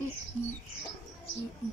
Mm-hmm. Mm-hmm.